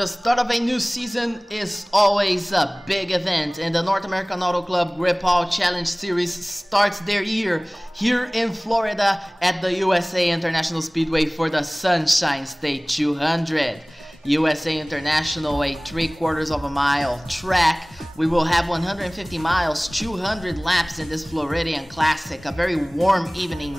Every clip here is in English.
The start of a new season is always a big event and the North American Auto Club GripAll Challenge Series starts their year here in Florida at the USA International Speedway for the Sunshine State 200. USA International, a 3 quarters of a mile track. We will have 150 miles, 200 laps in this Floridian Classic, a very warm evening,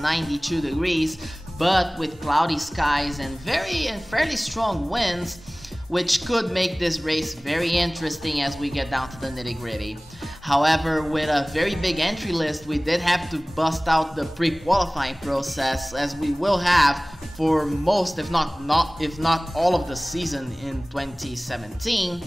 92 degrees, but with cloudy skies and very and fairly strong winds which could make this race very interesting as we get down to the nitty gritty. However, with a very big entry list, we did have to bust out the pre-qualifying process as we will have for most, if not, not, if not all of the season in 2017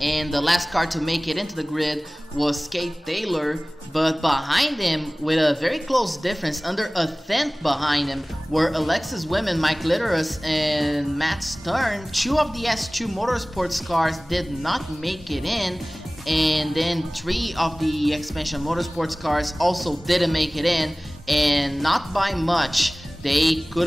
and the last car to make it into the grid was Kate Taylor, but behind him, with a very close difference, under a tenth behind him, were Alexis Women, Mike Litterace, and Matt Stern. Two of the S2 Motorsports cars did not make it in, and then three of the Expansion Motorsports cars also didn't make it in, and not by much. They could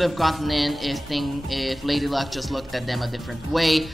have gotten in if thing if Lady Luck just looked at them a different way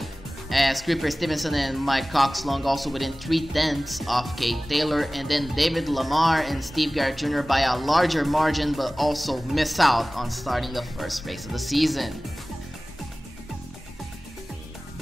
as Creeper Stevenson and Mike Cox Long also within 3 tenths of Kate Taylor, and then David Lamar and Steve Garrett Jr. by a larger margin, but also miss out on starting the first race of the season.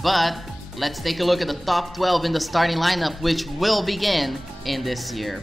But let's take a look at the top 12 in the starting lineup, which will begin in this year.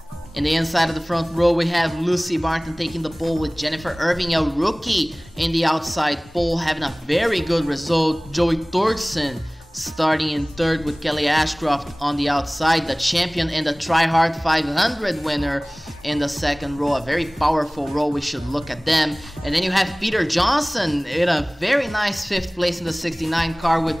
In the inside of the front row, we have Lucy Barton taking the pole with Jennifer Irving, a rookie in the outside pole, having a very good result. Joey Torkson starting in third with Kelly Ashcroft on the outside, the champion and the Try Hard 500 winner in the second row. A very powerful row, we should look at them. And then you have Peter Johnson in a very nice fifth place in the 69 car with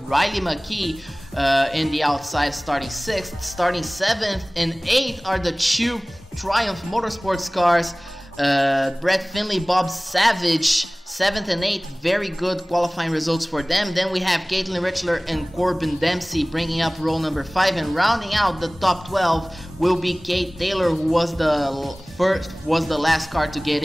Riley McKee uh, in the outside starting sixth. Starting seventh and eighth are the two Triumph Motorsports cars. Uh, Brett Finley, Bob Savage, 7th and 8th, very good qualifying results for them. Then we have Caitlin Richler and Corbin Dempsey bringing up roll number 5 and rounding out the top 12 will be Kate Taylor who was the first was the last car to get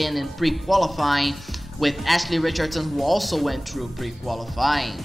in in pre-qualifying with Ashley Richardson who also went through pre-qualifying.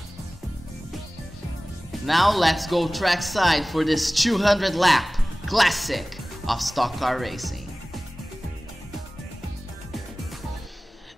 Now let's go trackside for this 200 lap classic of stock car racing.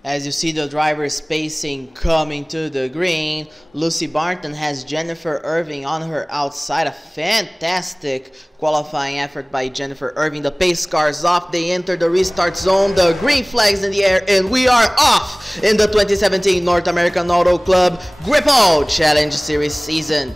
As you see the driver spacing coming to the green, Lucy Barton has Jennifer Irving on her outside. A fantastic qualifying effort by Jennifer Irving. The pace cars off, they enter the restart zone, the green flags in the air, and we are off in the 2017 North American Auto Club GripAll Challenge Series season.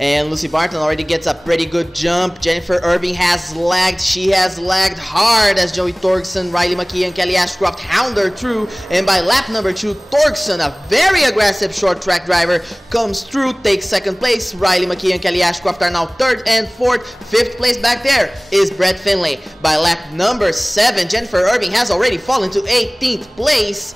And Lucy Barton already gets a pretty good jump. Jennifer Irving has lagged. She has lagged hard as Joey Torkson, Riley McKee, and Kelly Ashcroft hound her through. And by lap number two, Torkson, a very aggressive short track driver, comes through, takes second place. Riley McKee and Kelly Ashcroft are now third and fourth. Fifth place back there is Brett Finley. By lap number seven, Jennifer Irving has already fallen to 18th place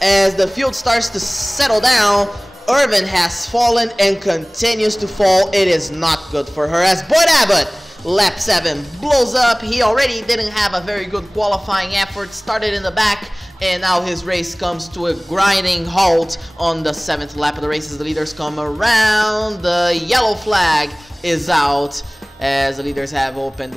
as the field starts to settle down. Irvin has fallen and continues to fall. It is not good for her as Boyd Abbott lap 7 blows up. He already didn't have a very good qualifying effort, started in the back, and now his race comes to a grinding halt on the 7th lap of the race as the leaders come around. The yellow flag is out as the leaders have opened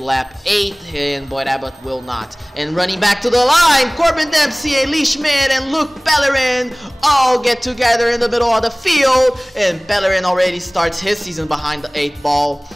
lap 8 and Boyd Abbott will not. And running back to the line, Corbin Dempsey, Lee Schmidt, and Luke Pellerin all get together in the middle of the field and Pellerin already starts his season behind the 8 ball.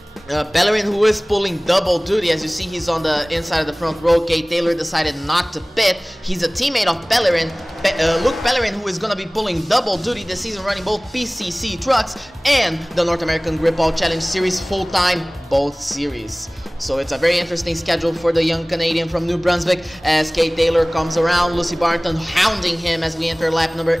Uh, Bellerin, who is pulling double duty, as you see, he's on the inside of the front row. Kate Taylor decided not to pit. He's a teammate of Bellerin, Be uh, Luke Bellerin, who is going to be pulling double duty this season, running both PCC trucks and the North American GripAll Challenge Series full-time, both series. So it's a very interesting schedule for the young Canadian from New Brunswick as Kate Taylor comes around. Lucy Barton hounding him as we enter lap number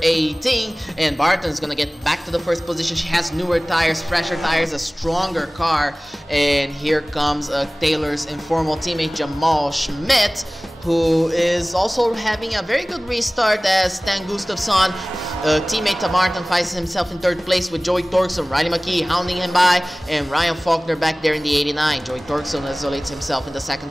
18. And Barton's to get back to the first position. She has newer tires, fresher tires, a stronger car. And here comes uh, Taylor's informal teammate Jamal Schmidt who is also having a very good restart as Stan Gustafsson, uh, teammate to Martin, finds himself in third place with Joey Torkson, Riley McKee hounding him by, and Ryan Faulkner back there in the 89. Joey Torkson isolates himself in the second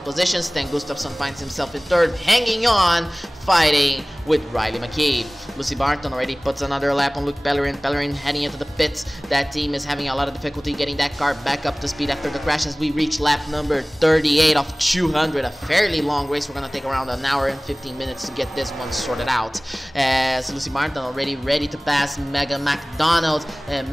position. Stan Gustafsson finds himself in third, hanging on fighting with Riley McKee. Lucy Barton already puts another lap on Luke Pellerin. Pellerin heading into the pits. That team is having a lot of difficulty getting that car back up to speed after the crash as we reach lap number 38 of 200. A fairly long race. We're going to take around an hour and 15 minutes to get this one sorted out. As Lucy Barton already ready to pass Mega McDonald. And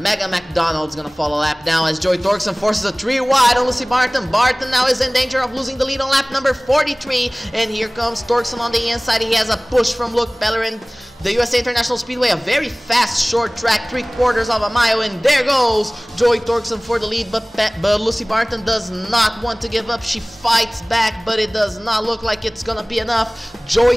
Mega McDonald's going to follow lap down as Joey Torkson forces a 3 wide on Lucy Barton. Barton now is in danger of losing the lead on lap number 43. And here comes Torkson on the inside. He has a push from Luke Pellerin the USA International Speedway, a very fast short track, three quarters of a mile, and there goes Joey Torkson for the lead, but, but Lucy Barton does not want to give up. She fights back, but it does not look like it's gonna be enough. Joey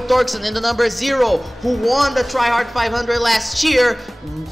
Torkson in the number zero, who won the Try Hard 500 last year,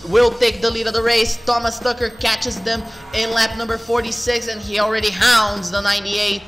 will take the lead of the race. Thomas Tucker catches them in lap number 46, and he already hounds the 98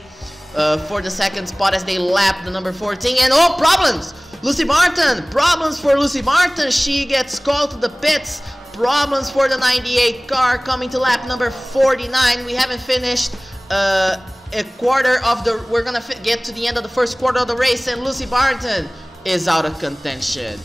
uh, for the second spot as they lap the number 14, and oh, problems! Lucy Martin, problems for Lucy Martin. She gets called to the pits. Problems for the 98 car coming to lap number 49. We haven't finished uh, a quarter of the. We're gonna get to the end of the first quarter of the race, and Lucy Barton is out of contention.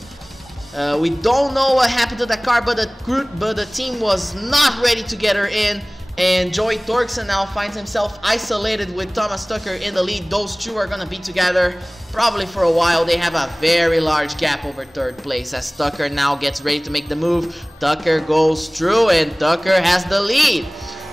Uh, we don't know what happened to the car, but the group, but the team was not ready to get her in. And Joey Torkson now finds himself isolated with Thomas Tucker in the lead. Those two are gonna be together probably for a while. They have a very large gap over third place as Tucker now gets ready to make the move. Tucker goes through and Tucker has the lead.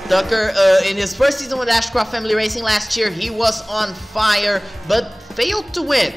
Tucker, uh, in his first season with Ashcroft Family Racing last year, he was on fire, but failed to win.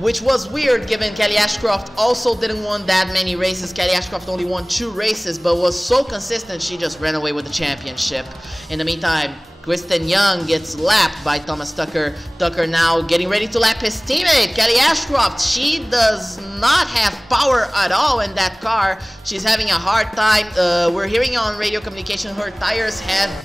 Which was weird given Kelly Ashcroft also didn't win that many races. Kelly Ashcroft only won two races, but was so consistent she just ran away with the championship. In the meantime, Kristen Young gets lapped by Thomas Tucker. Tucker now getting ready to lap his teammate, Kelly Ashcroft. She does not have power at all in that car. She's having a hard time. Uh, we're hearing on radio communication her tires have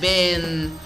been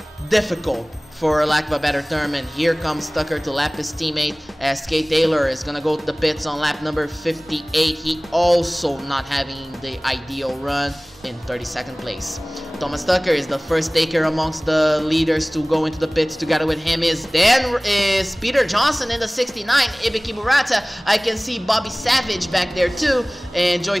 difficult for lack of a better term. And here comes Tucker to lap his teammate as Kay Taylor is to go to the pits on lap number 58. He also not having the ideal run in 32nd place. Thomas Tucker is the first taker amongst the leaders to go into the pits. Together with him is then is Peter Johnson in the 69, Ibiki Murata. I can see Bobby Savage back there too. And Joy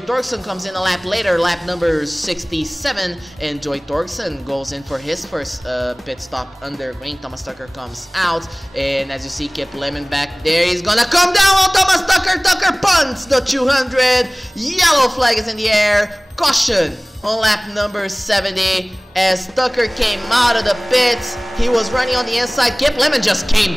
Torkson comes in a lap later, lap number 67. And Joy Torkson goes in for his first uh, pit stop under green. Thomas Tucker comes out. And as you see, Kip Lemon back there. He's gonna come down on Thomas Tucker. Tucker punts the 200. Yellow flag is in the air. Caution on lap number 70 as Tucker came out of the pits. He was running on the inside. Kip Lemon just came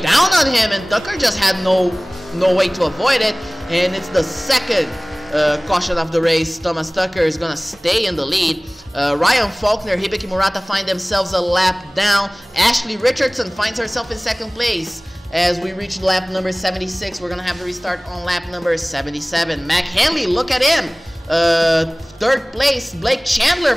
down on him and Tucker just had no, no way to avoid it. And it's the second uh, caution of the race. Thomas Tucker is going to stay in the lead. Uh, Ryan Faulkner, Hibiki Murata find themselves a lap down. Ashley Richardson finds herself in second place. As we reach lap number 76, we're going to have to restart on lap number 77. Mac Hanley, look at him. Uh, third place, Blake Chandler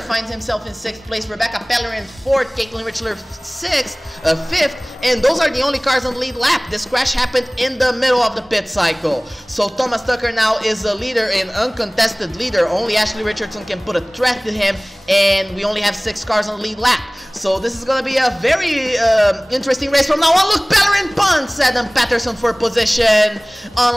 finds himself in sixth place. Rebecca Pellerin fourth. Caitlin Richler sixth, uh, fifth. And those are the only cars on the lead lap. This crash happened in the middle of the pit cycle. So Thomas Tucker now is the leader, an uncontested leader. Only Ashley Richardson can put a threat to him. And we only have six cars on the lead lap. So this is to be a very uh, interesting race from now on. Look, Pellerin punts Adam Patterson for position on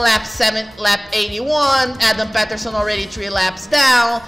lap 7, lap 81. Adam Patterson already three laps down.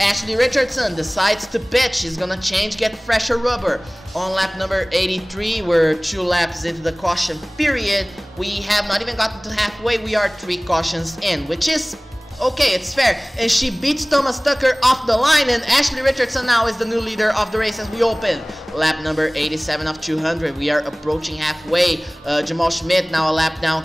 Ashley Richardson decides to pitch. He's to change, get fresher rubber. On lap number 83, we're two laps into the caution period. We have not even gotten to halfway. We are three cautions in, which is Okay, it's fair. And she beats Thomas Tucker off the line, and Ashley Richardson now is the new leader of the race as we open lap number 87 of 200. We are approaching halfway. Uh, Jamal Schmidt now a lap down.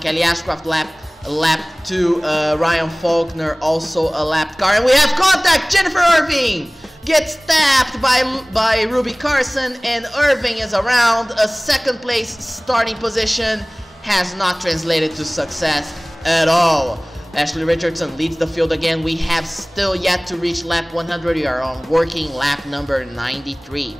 Kelly Ashcroft lap lap two. Uh, Ryan Faulkner also a lap car, and we have contact. Jennifer Irving gets tapped by by Ruby Carson, and Irving is around a second place starting position. Has not translated to success at all. Ashley Richardson leads the field again. We have still yet to reach lap 100. We are on working lap number 93.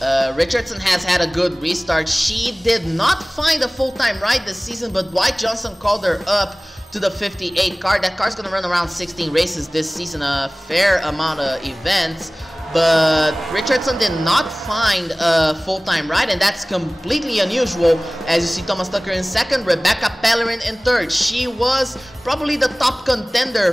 Uh, Richardson has had a good restart. She did not find a full-time ride this season, but Dwight Johnson called her up to the 58 car. That car's going to run around 16 races this season, a fair amount of events. But Richardson did not find a full-time ride, and that's completely unusual. As you see Thomas Tucker in second, Rebecca Pellerin in third. She was probably the top contender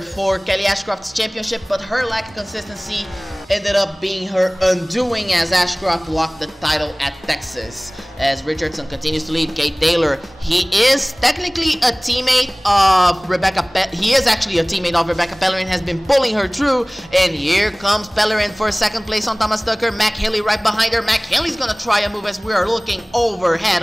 for Kelly Ashcroft's championship, but her lack of consistency ended up being her undoing as Ashcroft locked the title at Texas. As Richardson continues to lead Kate Taylor, he is technically a teammate of Rebecca. Pe he is actually a teammate of Rebecca Pellerin, has been pulling her through, and here comes Pellerin for second place on Thomas Tucker. Mac Haley right behind her. Mac Haley's gonna try a move as we are looking overhead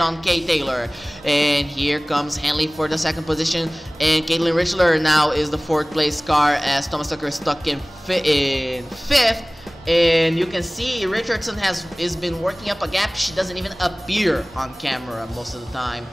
on Kate Taylor. And here comes Hanley for the second position, and Caitlin Richler now is the fourth place car as Thomas Tucker is stuck in, fi in fifth. And you can see Richardson has is been working up a gap. She doesn't even appear on camera most of the time.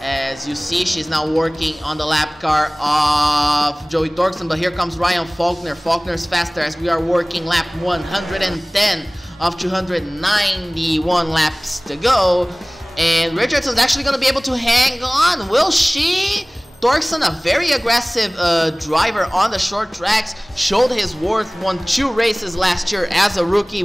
As you see, she's now working on the lap car of Joey Torkson. But here comes Ryan Faulkner. Faulkner's faster as we are working lap 110 of 291 laps to go. And Richardson's actually going to be able to hang on. Will she? Torkson, a very aggressive uh, driver on the short tracks, showed his worth, won two races last year as a rookie,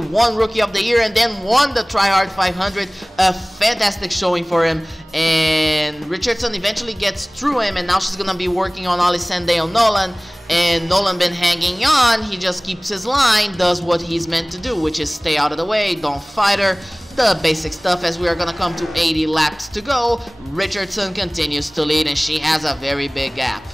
won Rookie of the Year, and then won the Try Hard 500. A fantastic showing for him. And Richardson eventually gets through him, and now she's going to be working on Alessandro Nolan. And Nolan been hanging on, he just keeps his line, does what he's meant to do, which is stay out of the way, don't fight her the basic stuff as we are gonna come to 80 laps to go. Richardson continues to lead and she has a very big gap.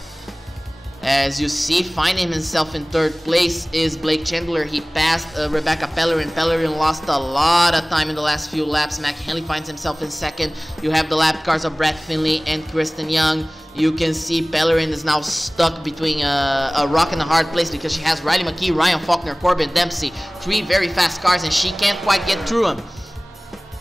As you see, finding himself in third place is Blake Chandler. He passed uh, Rebecca Pellerin. Pellerin lost a lot of time in the last few laps. Mac Henley finds himself in second. You have the lap cars of Brad Finley and Kristen Young. You can see Pellerin is now stuck between a, a, rock and a hard place because she has Riley McKee, Ryan Faulkner, Corbin Dempsey, three very fast cars, and she can't quite get through them.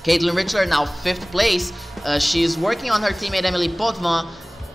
Caitlin Richler now fifth place. Uh, she's working on her teammate Emily Potvin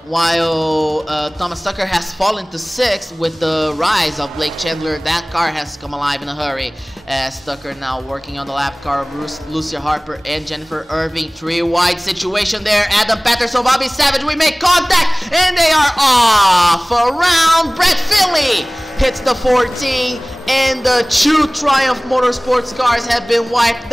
while uh, Thomas Tucker has fallen to sixth with the rise of Blake Chandler. That car has come alive in a hurry as Tucker now working on the lap car of Bruce, Lucia Harper and Jennifer Irving. Three wide situation there. Adam Patterson, Bobby Savage, we make contact and they are off around Brett Finley hits the 14 and the two Triumph Motorsports cars have been wiped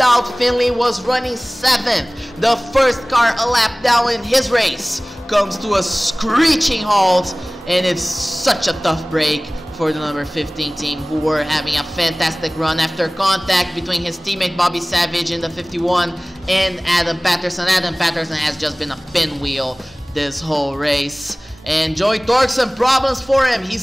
out. Finley was running 7th. The first car a lap down in his race comes to a screeching halt and it's such a tough break for the number 15 team who were having a fantastic run after contact between his teammate Bobby Savage in the 51 and Adam Patterson. Adam Patterson has just been a pinwheel this whole race. And Joey Torkson, problems for him. He's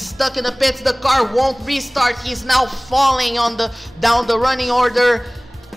stuck in the pits. The car won't restart. He's now falling on the down the running order.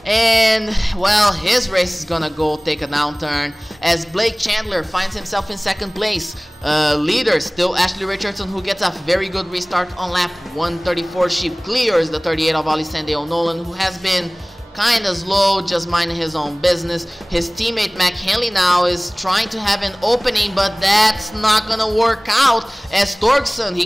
And, well, his race is gonna go take a downturn as Blake Chandler finds himself in second place. Uh, leader still Ashley Richardson who gets a very good restart on lap 134. She clears the 38 of Alessandro Nolan who has been kind of slow, just minding his own business. His teammate Mac Henley now is trying to have an opening, but that's not gonna work out. As Torkson, he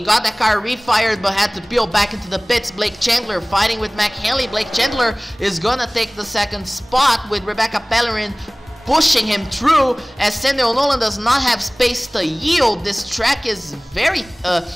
got that car refired, but had to peel back into the pits. Blake Chandler fighting with Mac Henley. Blake Chandler is gonna take the second spot with Rebecca Pellerin pushing him through as Sandro Nolan does not have space to yield. This track is very uh,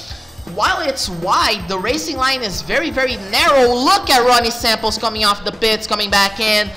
while it's wide, the racing line is very, very narrow. Look at Ronnie Samples coming off the pits, coming back in.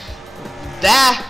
That,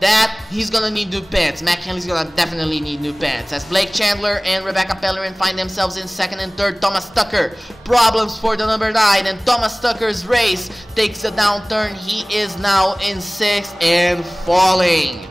that, he's gonna need new pants. Mac Henley's gonna definitely need new pants. As Blake Chandler and Rebecca Pellerin find themselves in second and third, Thomas Tucker, problems for the number nine, and Thomas Tucker's race takes a downturn. He is now in sixth and falling.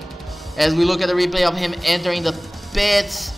As we look at the replay of him entering the pits,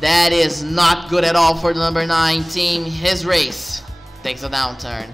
that is not good at all for the number 9 team. His race takes a downturn.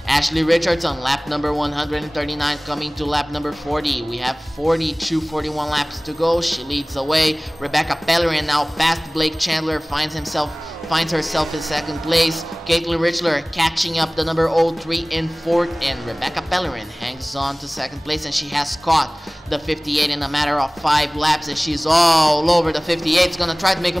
Ashley Richardson, lap number 139, coming to lap number 40. We have 42, 41 laps to go. She leads away. Rebecca Pellerin now past Blake Chandler, finds himself finds herself in second place. Caitlin Richler catching up the number 03 in fourth, and Rebecca Pellerin hangs on to second place, and she has caught the 58 in a matter of five laps, and she's all over the 58. It's gonna try to make a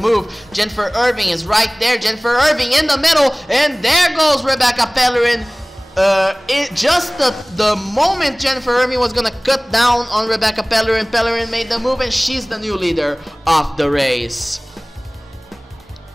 move. Jennifer Irving is right there. Jennifer Irving in the middle, and there goes Rebecca Pellerin. Uh, it just the the moment Jennifer Irving was gonna cut down on Rebecca Pellerin, Pellerin made the move, and she's the new leader of the race.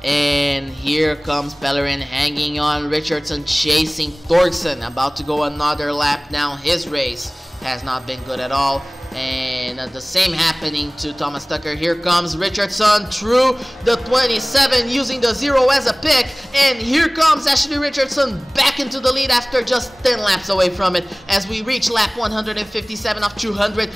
And here comes Pellerin hanging on Richardson chasing Thorkson about to go another lap down his race has not been good at all and uh, the same happening to Thomas Tucker. Here comes Richardson through the 27 using the zero as a pick. And here comes Ashley Richardson back into the lead after just 10 laps away from it. As we reach lap 157 of 200,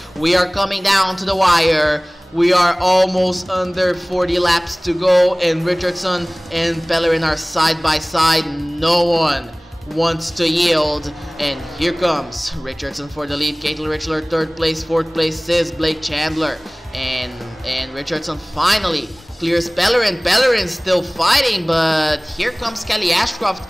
we are coming down to the wire. We are almost under 40 laps to go and Richardson and Pellerin are side by side. No one wants to yield. And here comes Richardson for the lead. Caitlin Richler third place, fourth place is Blake Chandler. And and Richardson finally clears Pellerin. Pellerin still fighting, but here comes Kelly Ashcroft.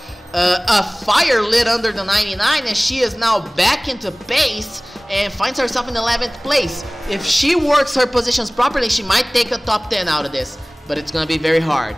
Uh, a fire lit under the 99 and she is now back into pace and finds herself in 11th place. If she works her positions properly, she might take a top 10 out of this, but it's to be very hard.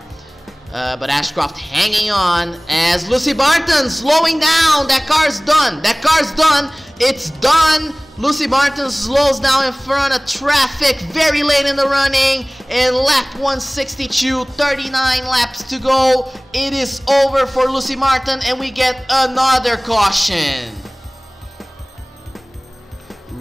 Uh, but Ashcroft hanging on as Lucy Barton slowing down. That car's done. That car's done. It's done. Lucy Barton slows down in front of traffic very late in the running. And lap 162, 39 laps to go. It is over for Lucy Martin and we get another caution.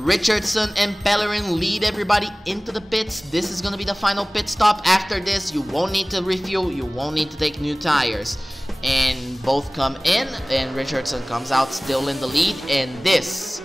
Richardson and Pellerin lead everybody into the pits. This is going to be the final pit stop. After this, you won't need to refuel. You won't need to take new tires. And both come in, and Richardson comes out still in the lead. And this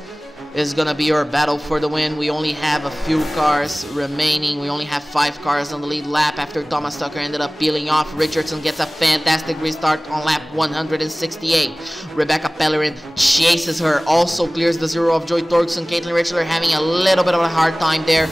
is gonna be our battle for the win. We only have a few cars remaining. We only have five cars on the lead lap after Thomas Tucker ended up peeling off. Richardson gets a fantastic restart on lap 168. Rebecca Pellerin chases her, also clears the zero of Joy Thorkson. Caitlin Richler having a little bit of a hard time there.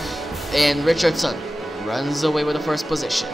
And Richardson runs away with the first position.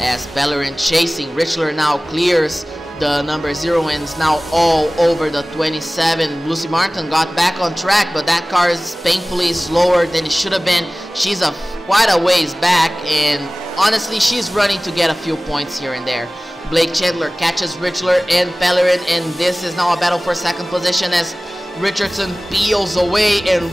As Pellerin chasing, Richler now clears the number 0 and is now all over the 27. Lucy Martin got back on track, but that car is painfully slower than it should have been. She's a quite a ways back, and honestly, she's running to get a few points here and there. Blake Chandler catches Richler and Pellerin, and this is now a battle for second position as Richardson peels away and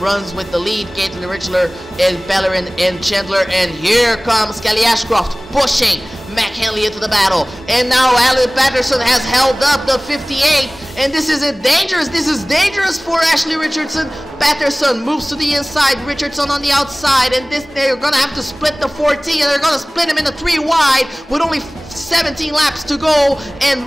runs with the lead. Caitlin Richler and Pellerin and Chandler, and here comes Kelly Ashcroft pushing Mac Henley into the battle. And now Alan Patterson has held up the 58. And this is it dangerous. This is dangerous for Ashley Richardson. Patterson moves to the inside. Richardson on the outside. And this they're going to have to split the 14. And they're going to split him into three wide with only 17 laps to go. And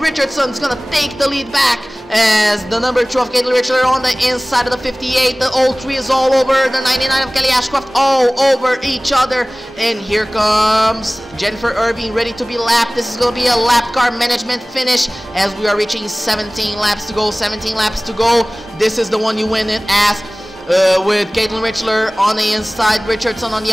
Richardson's to take the lead back as the number 2 of Caitlin Richler on the inside of the 58. The old 3 is all over. The 99 of Kelly Ashcroft all over each other. And here comes Jennifer Irving ready to be lapped. This is going to be a lap car management finish as we are reaching 17 laps to go. 17 laps to go. This is the one you win it as uh, with Caitlin Richler on the inside, Richardson on the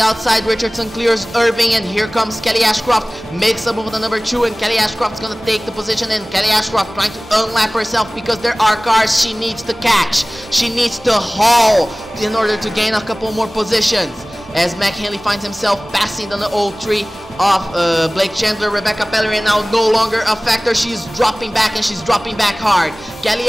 outside. Richardson clears Irving, and here comes Kelly Ashcroft. Makes a move on the number two, and Kelly Ashcroft's gonna take the position. And Kelly Ashcroft trying to unlap herself because there are cars she needs to catch. She needs to haul in order to gain a couple more positions. As Mac Henley finds himself passing the 03 of uh, Blake Chandler. Rebecca Pellerin now no longer a factor. She's dropping back and she's dropping back hard. Kelly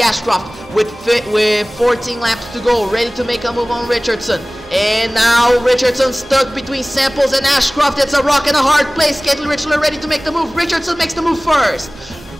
Ashcroft with with 14 laps to go, ready to make a move on Richardson. And now Richardson stuck between Samples and Ashcroft. It's a rock and a hard place. Caitlin Richardson ready to make the move. Richardson makes the move first.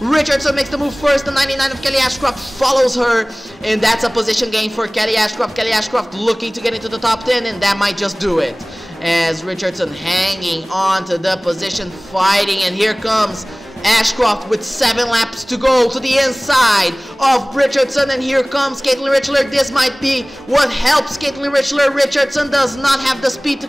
Richardson makes the move first. The 99 of Kelly Ashcroft follows her. And that's a position gain for Kelly Ashcroft. Kelly Ashcroft looking to get into the top 10. And that might just do it as Richardson hanging on to the position, fighting, and here comes Ashcroft with seven laps to go to the inside of Richardson and here comes Caitlin Richler. This might be what helps Caitlin Richler. Richardson does not have the speed to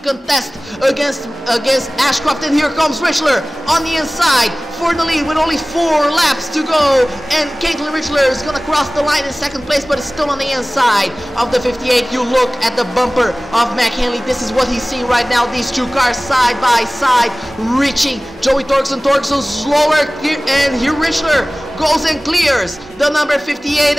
contest against against Ashcroft and here comes Richler on the inside for the lead with only four laps to go and Caitlin Richler is gonna cross the line in second place but it's still on the inside of the 58. You look at the bumper of Mac. This is what he's seeing right now. These two cars side by side reaching Joey Thorkson. Thorkson slower and here Richler goes and clears the number 58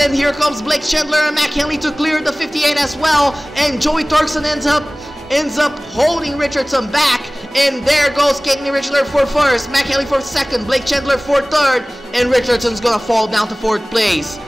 and here comes Blake Chandler and Mac Henley to clear the 58 as well and Joey Thorkson ends up ends up holding Richardson back and there goes Caitlin Richler for first, Mac Henley for second, Blake Chandler for third and Richardson's gonna fall down to fourth place.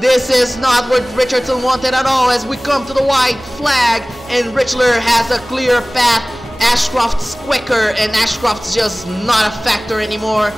This is not what Richardson wanted at all as we come to the white flag and Richler has a clear path Ashcroft's quicker and Ashcroft's just not a factor anymore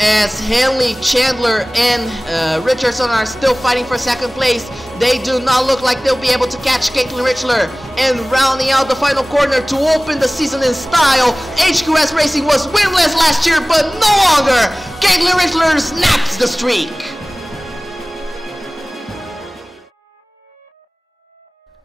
as Hanley, Chandler, and uh, Richardson are still fighting for second place. They do not look like they'll be able to catch Caitlin Richler. And rounding out the final corner to open the season in style, HQS Racing was winless last year, but no longer. Caitlin Richler snaps the streak.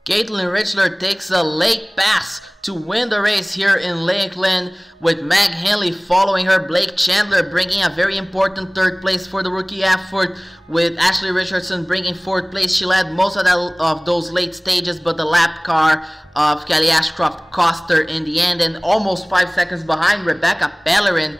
Caitlin Richler takes a late pass to win the race here in Lakeland with Meg Hanley following her. Blake Chandler bringing a very important third place for the rookie effort with Ashley Richardson bringing fourth place. She led most of, that, of those late stages but the lap car of Kelly Ashcroft cost her in the end and almost five seconds behind Rebecca Pellerin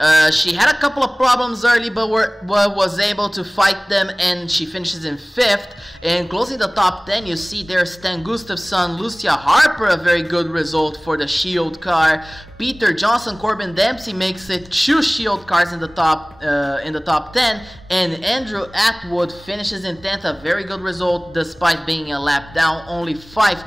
uh, she had a couple of problems early, but were, was able to fight them, and she finishes in fifth. And closing the top 10, you see there's Stan Gustafson, Lucia Harper, a very good result for the Shield car. Peter Johnson, Corbin Dempsey makes it two Shield cars in the top uh, in the top 10, and Andrew Atwood finishes in 10th, a very good result despite being a lap down. Only five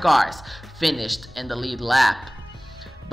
cars finished in the lead lap.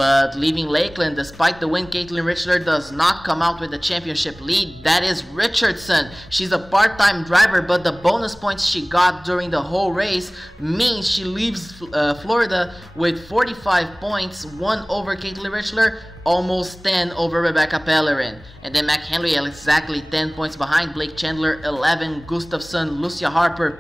But leaving Lakeland, despite the win, Caitlin Richler does not come out with the championship lead. That is Richardson. She's a part-time driver, but the bonus points she got during the whole race means she leaves uh, Florida with 45 points, one over Caitlin Richler, almost 10 over Rebecca Pellerin. And then Meg Hanley exactly 10 points behind Blake Chandler, 11 Gustafson, Lucia Harper,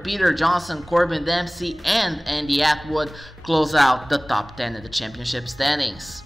Peter Johnson, Corbin Dempsey, and Andy Atwood close out the top 10 in the championship standings.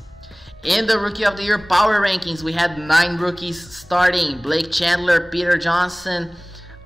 In the Rookie of the Year power rankings, we had 9 rookies starting. Blake Chandler, Peter Johnson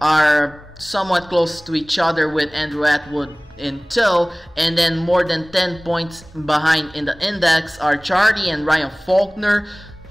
are somewhat close to each other with Andrew Atwood in tow and then more than 10 points behind in the index are Charlie and Ryan Faulkner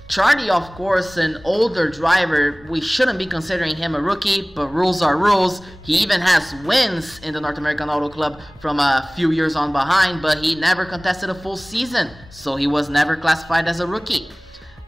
Charlie, of course, an older driver, we shouldn't be considering him a rookie, but rules are rules. He even has wins in the North American Auto Club from a few years on behind, but he never contested a full season, so he was never classified as a rookie.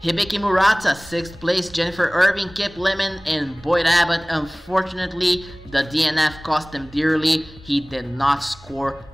Hibiki Murata, 6th place, Jennifer Irving, Kip Lemon, and Boyd Abbott. Unfortunately, the DNF cost him dearly. He did not score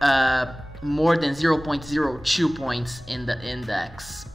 uh, more than 0.02 points in the index.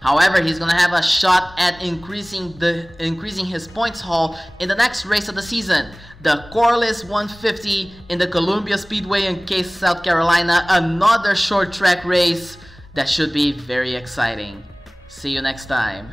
However, he's gonna have a shot at increasing the increasing his points haul in the next race of the season, the Corliss 150 in the Columbia Speedway in Case, South Carolina, another short track race that should be very exciting. See you next time.